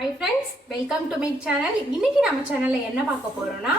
Hi friends welcome to my channel இன்னைக்கு நம்ம சேனலில் என்ன பார்க்க போகிறோன்னா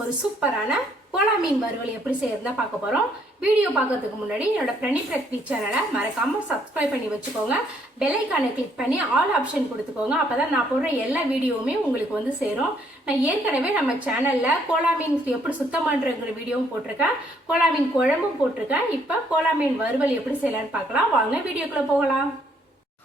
ஒரு சூப்பரான கோலா மீன் வறுவல் எப்படி செய்யறதா பார்க்க போகிறோம் வீடியோ பார்க்கறதுக்கு முன்னாடி என்னோட பிரணி பிரத்வி சேனலை மறக்காம சப்ஸ்கிரைப் பண்ணி வச்சுக்கோங்க. பெலைக்கானை கிளிக் பண்ணி ஆல் ஆப்ஷன் கொடுத்துக்கோங்க. அப்போ தான் நான் போடுற எல்லா வீடியோவுமே உங்களுக்கு வந்து சேரும். நான் ஏற்கனவே நம்ம சேனலில் கோலா மீன் எப்படி சுத்தம் பண்ணுறங்கிற வீடியோவும் போட்டிருக்கேன். கோலா மீன் குழம்பும் போட்டிருக்கேன். இப்போ கோலா மீன் வறுவல் எப்படி செய்யலான்னு பார்க்கலாம். வாங்க வீடியோக்குள்ளே போகலாம்.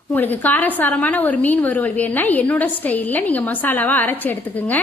உங்களுக்கு காரசாரமான ஒரு மீன் வறுவல் வேணும்னா என்னோட ஸ்டைலில் நீங்கள் மசாலாவாக அரைச்சி எடுத்துக்கோங்க.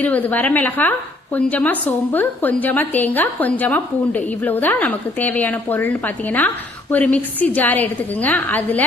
இருபது வரமிளகா கொஞ்சமாக சோம்பு கொஞ்சமாக தேங்காய் கொஞ்சமாக பூண்டு. இவ்வளவுதான் நமக்கு தேவையான பொருள்னு பார்த்தீங்கன்னா ஒரு மிக்சி ஜாரை எடுத்துக்கோங்க. அதில்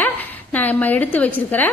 நம்ம எடுத்து வச்சிருக்கிற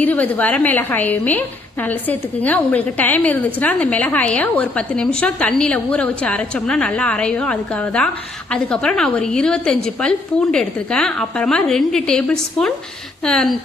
இருபது வர மிளகாயுமே நல்லா சேர்த்துக்குங்க. உங்களுக்கு டைம் இருந்துச்சுன்னா அந்த மிளகாயை ஒரு பத்து நிமிஷம் தண்ணியில் ஊற வச்சு அரைச்சோம்னா நல்லா அரையும். அதுக்காக தான் அதுக்கப்புறம் நான் ஒரு இருபத்தஞ்சு பல் பூண்டு எடுத்திருக்கேன். அப்புறமா ரெண்டு டேபிள் ஸ்பூன்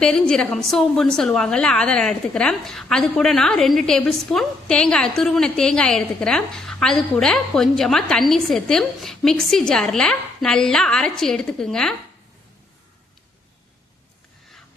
பெருஞ்சீரகம் சோம்புன்னு சொல்லுவாங்கள்ல அதை நான் எடுத்துக்கிறேன். அது கூட நான் ரெண்டு டேபிள் ஸ்பூன் தேங்காய் துருவின தேங்காய் எடுத்துக்கிறேன். அது கூட கொஞ்சமாக தண்ணி சேர்த்து மிக்ஸி ஜாரில் நல்லா அரைச்சி எடுத்துக்குங்க.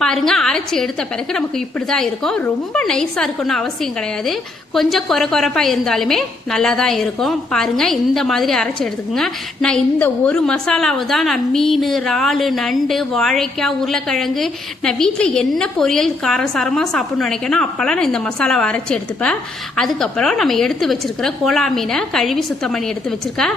பாருங்கள் அரைச்சி எடுத்த பிறகு நமக்கு இப்படி தான் இருக்கும். ரொம்ப நைஸாக இருக்கணும்னு அவசியம் கிடையாது. கொஞ்சம் குறை குறைப்பாக இருந்தாலுமே நல்லா தான் இருக்கும். பாருங்கள் இந்த மாதிரி அரைச்சி எடுத்துக்கோங்க. நான் இந்த ஒரு மசாலாவை தான் நான் மீன் இறால் நண்டு வாழைக்காய் உருளைக்கிழங்கு நான் வீட்டில் என்ன பொரியல் காரசாரமாக சாப்பிட்ணுன்னு நினைக்கணும் அப்போல்லாம் நான் இந்த மசாலாவை அரைச்சி எடுத்துப்பேன். அதுக்கப்புறம் நம்ம எடுத்து வச்சிருக்கிற கோலா மீனை கழுவி சுத்தம் பண்ணி எடுத்து வச்சுருக்கேன்.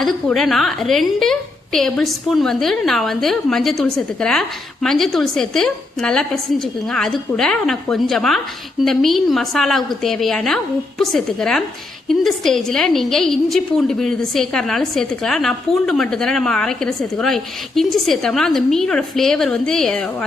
அது கூட நான் ரெண்டு டேபிள் ஸ்பூன் வந்து நான் வந்து மஞ்சத்தூள் சேர்த்துக்கிறேன். மஞ்சத்தூள் சேர்த்து நல்லா பிசைஞ்சுக்குங்க. அது கூட நான் கொஞ்சமாக இந்த மீன் மசாலாவுக்கு தேவையான உப்பு சேர்த்துக்கிறேன். இந்த ஸ்டேஜில் நீங்கள் இஞ்சி பூண்டு விழுது சேர்க்கறனால சேர்த்துக்கலாம். நான் பூண்டு மட்டும் தானே நம்ம அரைக்கிற சேர்த்துக்கிறோம். இஞ்சி சேர்த்தோம்னா அந்த மீனோட ஃப்ளேவர் வந்து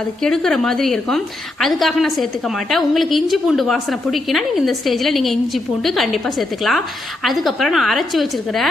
அது கெடுக்கிற மாதிரி இருக்கும். அதுக்காக நான் சேர்த்துக்க மாட்டேன். உங்களுக்கு இஞ்சி பூண்டு வாசனை பிடிக்குன்னா நீங்கள் இந்த ஸ்டேஜில் நீங்கள் இஞ்சி பூண்டு கண்டிப்பாக சேர்த்துக்கலாம். அதுக்கப்புறம் நான் அரைச்சி வச்சுருக்கிற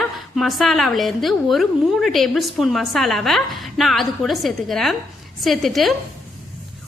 மசாலாவிலேருந்து ஒரு மூணு டேபிள் ஸ்பூன் மசாலாவை நான் அது கூட சேர்த்துக்கிறேன். சேர்த்துட்டு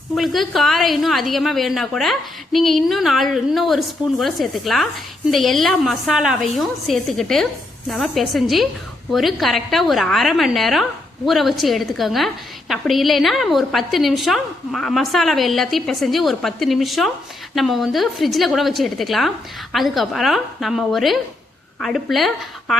உங்களுக்கு காரம் இன்னும் அதிகமாக வேணும்னா கூட நீங்கள் இன்னும் நாலு இன்னும் ஒரு ஸ்பூன் கூட சேர்த்துக்கலாம். இந்த எல்லா மசாலாவையும் சேர்த்துக்கிட்டு நம்ம பிசைஞ்சு ஒரு கரெக்டாக ஒரு அரை மணி நேரம் ஊற வச்சு எடுத்துக்கோங்க. அப்படி இல்லைன்னா நம்ம ஒரு பத்து நிமிஷம் ம மசாலாவை எல்லாத்தையும் பிசைஞ்சு ஒரு பத்து நிமிஷம் நம்ம வந்து ஃப்ரிட்ஜில் கூட வச்சு எடுத்துக்கலாம். அதுக்கப்புறம் நம்ம ஒரு அடுப்பில்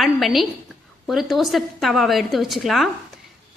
ஆன் பண்ணி ஒரு தோசை தவாவை எடுத்து வச்சுக்கலாம்.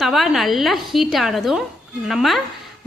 தவா நல்லா ஹீட் ஆனதும் நம்ம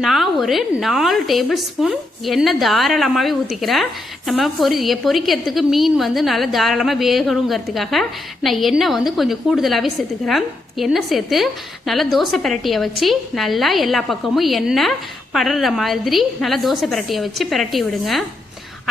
நான் ஒரு நாலு டேபிள் ஸ்பூன் எண்ணெய் தாராளமாகவே ஊற்றிக்கிறேன் நம்ம பொரி பொரிக்கிறதுக்கு மீன் வந்து நல்லா தாராளமாக வேகணுங்கிறதுக்காக நான் எண்ணெய் வந்து கொஞ்சம் கூடுதலாகவே சேர்த்துக்கிறேன். எண்ணெய் சேர்த்து நல்லா தோசை பிரட்டியை வச்சு நல்லா எல்லா பக்கமும் எண்ணெய் படுற மாதிரி நல்லா தோசை பிரட்டியை வச்சு பிரட்டி விடுங்க.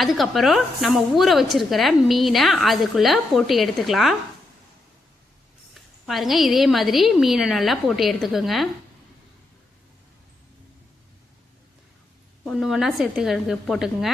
அதுக்கப்புறம் நம்ம ஊற வச்சுருக்கிற மீனை அதுக்குள்ளே போட்டு எடுத்துக்கலாம். பாருங்கள் இதே மாதிரி மீனை நல்லா போட்டு எடுத்துக்கோங்க. ஒன்று ஒன்றா சேர்த்து போட்டுக்கோங்க.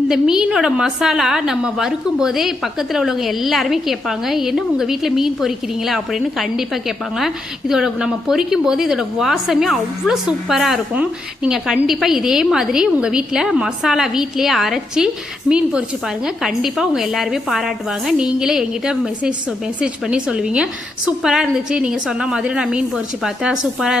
இந்த மீனோட மசாலா நம்ம வறுக்கும் போதே பக்கத்தில் உள்ளவங்க எல்லாருமே கேட்பாங்க என்ன உங்கள் வீட்டில் மீன் பொறிக்கிறீங்களா? அப்படின்னு கண்டிப்பாக கேட்பாங்க. இதோட நம்ம பொரிக்கும் போது இதோட வாசமே அவ்வளோ சூப்பராக இருக்கும். நீங்கள் கண்டிப்பாக இதே மாதிரி உங்கள் வீட்டில் மசாலா வீட்லேயே அரைச்சி மீன் பொரிச்சு பாருங்கள் கண்டிப்பாக உங்கள் எல்லாருமே பாராட்டுவாங்க. நீங்களே எங்கிட்ட மெசேஜ் மெசேஜ் பண்ணி சொல்லுவீங்க. சூப்பராக இருந்துச்சு. நீங்கள் சொன்ன மாதிரி நான் மீன் பொரிச்சு பார்த்தா சூப்பராக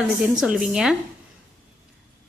இருந்துச்சுன்னு சொல்லுவீங்க.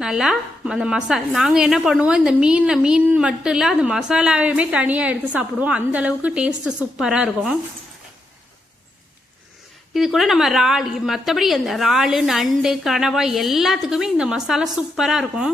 நல்லா அந்த மசா நாங்கள் என்ன பண்ணுவோம் இந்த மீனில் மீன் மட்டும் இல்லை அந்த மசாலாவையுமே தனியாக எடுத்து சாப்பிடுவோம். அந்த அளவுக்கு டேஸ்ட்டு சூப்பராக இருக்கும். இது கூட நம்ம இறால் மற்றபடி அந்த இறால் நண்டு கனவா எல்லாத்துக்குமே இந்த மசாலா சூப்பராக இருக்கும்.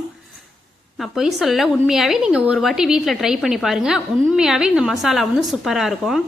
நான் பொய் சொல்ல உண்மையாகவே நீங்கள் ஒரு வாட்டி வீட்டில் ட்ரை பண்ணி பாருங்கள் உண்மையாகவே இந்த மசாலா வந்து சூப்பராக இருக்கும்.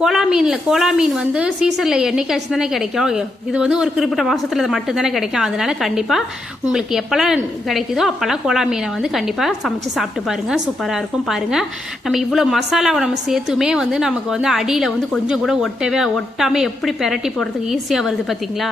கோலா மீனில் கோலா மீன் வந்து சீசனில் என்றைக்காச்சும் தானே கிடைக்கும்? இது வந்து ஒரு குறிப்பிட்ட மாதத்தில் மட்டும்தானே கிடைக்கும். அதனால கண்டிப்பாக உங்களுக்கு எப்போல்லாம் கிடைக்குதோ அப்போல்லாம் கோலா மீனை வந்து கண்டிப்பாக சமைச்சு சாப்பிட்டு பாருங்கள் சூப்பராக இருக்கும். பாருங்கள் நம்ம இவ்வளோ மசாலாவை நம்ம சேர்த்துமே வந்து நமக்கு வந்து அடியில் வந்து கொஞ்சம் கூட ஒட்டவே ஒட்டாமல் எப்படி பெரட்டி போடுறதுக்கு ஈஸியாக வருது பார்த்தீங்களா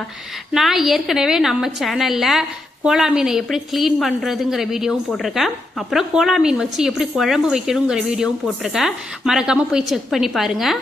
நான் ஏற்கனவே நம்ம சேனலில் கோலா மீனை எப்படி க்ளீன் பண்ணுறதுங்கிற வீடியோவும் போட்டிருக்கேன். அப்புறம் கோலா மீன் வச்சு எப்படி குழம்பு வைக்கணுங்கிற வீடியோவும் போட்டிருக்கேன். மறக்காமல் போய் செக் பண்ணி பாருங்கள்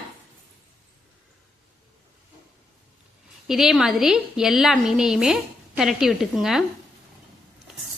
இதே மாதிரி எல்லா மீனையுமே பெரட்டி விட்டுக்குங்க.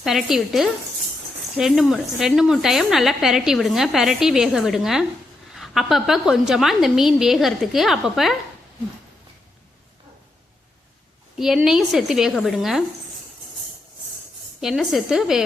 பெரட்டி விட்டு ரெண்டு மூணு ரெண்டு மூணு டைம் நல்லா பெரட்டி விடுங்க. பெரட்டி வேக விடுங்க. அப்பப்போ கொஞ்சமாக இந்த மீன் வேகிறதுக்கு அப்பப்போ எண்ணெயும் சேர்த்து வேக விடுங்க. எண்ணெய் சேர்த்து வே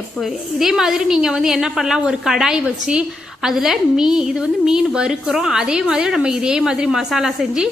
இதே மாதிரி நீங்கள் வந்து என்ன பண்ணலாம்? ஒரு கடாய் வச்சு அதில் மீ இது வந்து மீன் வறுக்கிறோம். அதே மாதிரி நம்ம இதே மாதிரி மசாலா செஞ்சு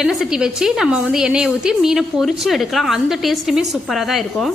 எண்ணெய் சட்டி வச்சு நம்ம வந்து எண்ணெயை ஊற்றி மீனை பொறிச்சு எடுக்கலாம். அந்த டேஸ்ட்டுமே சூப்பராக தான் இருக்கும்.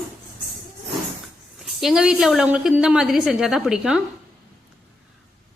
எங்கள் வீட்டில் உள்ளவங்களுக்கு இந்த மாதிரி செஞ்சால் தான் பிடிக்கும்.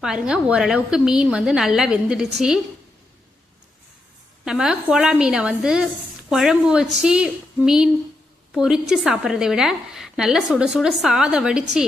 பாருங்கள் ஓரளவுக்கு மீன் வந்து நல்லா வெந்துடுச்சு. நம்ம கோலா மீனை வந்து குழம்பு வச்சு மீன் பொறிச்சு சாப்பிட்றதை விட நல்லா சுட சுட சாதம் வடித்து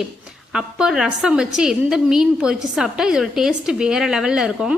அப்போ ரசம் வச்சு இந்த மீன் பொறித்து சாப்பிட்டா இதோட டேஸ்ட்டு வேறு லெவலில் இருக்கும்.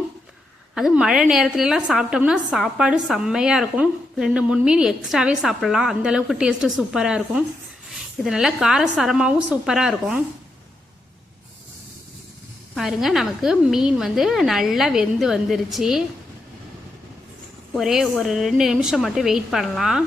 அது மழை நேரத்துலலாம் சாப்பிட்டோம்னா சாப்பாடு செம்மையாக இருக்கும். ரெண்டு மூணு மீன் எக்ஸ்ட்ராவே சாப்பிட்லாம். அந்த அளவுக்கு டேஸ்ட்டு சூப்பராக இருக்கும். இது நல்லா காரசாரமாகவும் சூப்பராக இருக்கும். பாருங்க நமக்கு மீன் வந்து நல்லா வெந்து வந்துருச்சு. ஒரே ஒரு ரெண்டு நிமிஷம் மட்டும் வெயிட் பண்ணலாம்.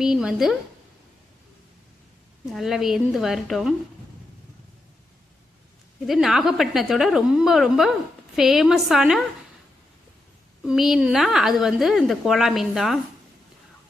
மீன் வந்து நல்லா வெந்து வரட்டும். இது நாகப்பட்டினத்தோட ரொம்ப ரொம்ப ஃபேமஸான மீன்னா அது வந்து இந்த கோலா மீன் தான்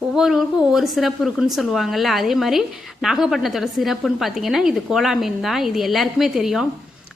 ஒவ்வொரு ஊருக்கும் ஒவ்வொரு சிறப்பு இருக்குன்னு சொல்லுவாங்கள்ல அதே மாதிரி நாகப்பட்டினத்தோட சிறப்புன்னு பார்த்தீங்கன்னா இது கோலா மீன் தான் இது எல்லாருக்குமே தெரியும்.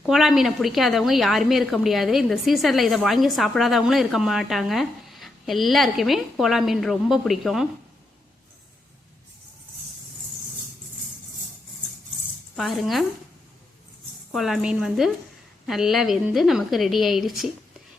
கோலா மீனை பிடிக்காதவங்க யாருமே இருக்க முடியாது. இந்த சீசனில் இதை வாங்கி சாப்பிடாதவங்களும் இருக்க மாட்டாங்க. எல்லாருக்குமே கோலா மீன் ரொம்ப பிடிக்கும். பாருங்க. கோலா மீன் வந்து நல்லா வெந்து நமக்கு ரெடி ஆயிடுச்சு.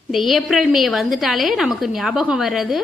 இந்த ஏப்ரல் மே வந்துட்டாலே நமக்கு ஞாபகம் வர்றது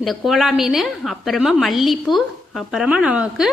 இந்த கோலா மீன் அப்புறமா மல்லிப்பூ அப்புறமா நமக்கு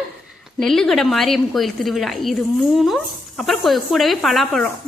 நெல்லுக்கடை மாரியம்மன் கோயில் திருவிழா. இது மூணும் அப்புறம் கூடவே பலாப்பழம்.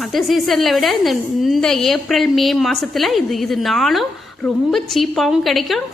மற்ற சீசனில் விட இந்த இந்த ஏப்ரல் மே மாதத்தில் இது இது நாளும் ரொம்ப சீப்பாகவும் கிடைக்கும்.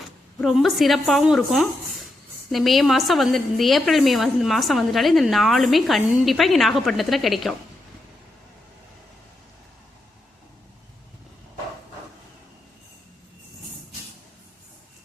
ரொம்ப சிறப்பாகவும் இருக்கும். இந்த மே மாதம் வந்து இந்த ஏப்ரல் மே வந்து மாதம் வந்துட்டாலே இந்த நாலுமே கண்டிப்பாக இங்கே நாகப்பட்டினத்தில் கிடைக்கும்.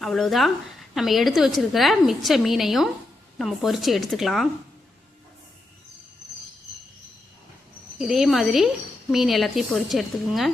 அவ்வளோதான் நம்ம எடுத்து வச்சிருக்கிற மிச்ச மீனையும் நம்ம பொறிச்சு எடுத்துக்கலாம். இதே மாதிரி மீன் எல்லாத்தையும் பொறிச்சு எடுத்துக்கோங்க.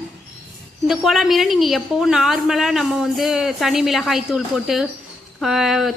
இந்த கோலா மீனை நீங்கள் எப்போவும் நார்மலாக நம்ம வந்து தனி மிளகாய் தூள் போட்டு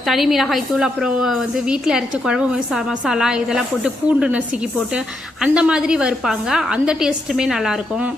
தனி மிளகாய் தூள் அப்புறம் வந்து வீட்டில் அரைச்ச குழம்பு மசா மசாலா இதெல்லாம் போட்டு பூண்டு நசுக்கி போட்டு அந்த மாதிரி வறுப்பாங்க. அந்த டேஸ்ட்டுமே நல்லாயிருக்கும்.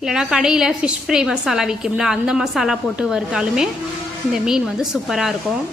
இல்லைனா கடையில் ஃபிஷ் ஃப்ரை மசாலா விற்கும்ல அந்த மசாலா போட்டு வறுத்தாலுமே இந்த மீன் வந்து சூப்பராக இருக்கும்.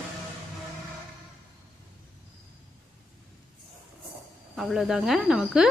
அவ்வளோதாங்க நமக்கு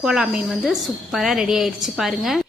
கோலா மீன் வந்து சூப்பராக ரெடி ஆயிடுச்சு பாருங்கள்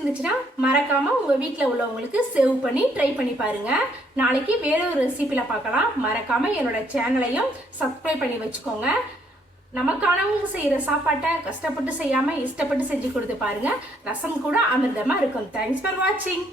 பிடிச்சிருந்துச்சுன்னா மறக்காம உங்க வீட்டில் உள்ளவங்களுக்கு சேவ் பண்ணி ட்ரை பண்ணி பாருங்க. நாளைக்கு வேற ஒரு ரெசிபியில் பார்க்கலாம் மறக்காம என்னோட சேனலையும் சப்ஸ்கிரைப் பண்ணி வச்சுக்கோங்க. நமக்கானவங்க செய்யற சாப்பாட்டை கஷ்டப்பட்டு செய்யாம இஷ்டப்பட்டு செஞ்சு கொடுத்து பாருங்க. ரசம் கூட அமிர்தமா இருக்கும். தேங்க்ஸ் ஃபார் வாட்சிங்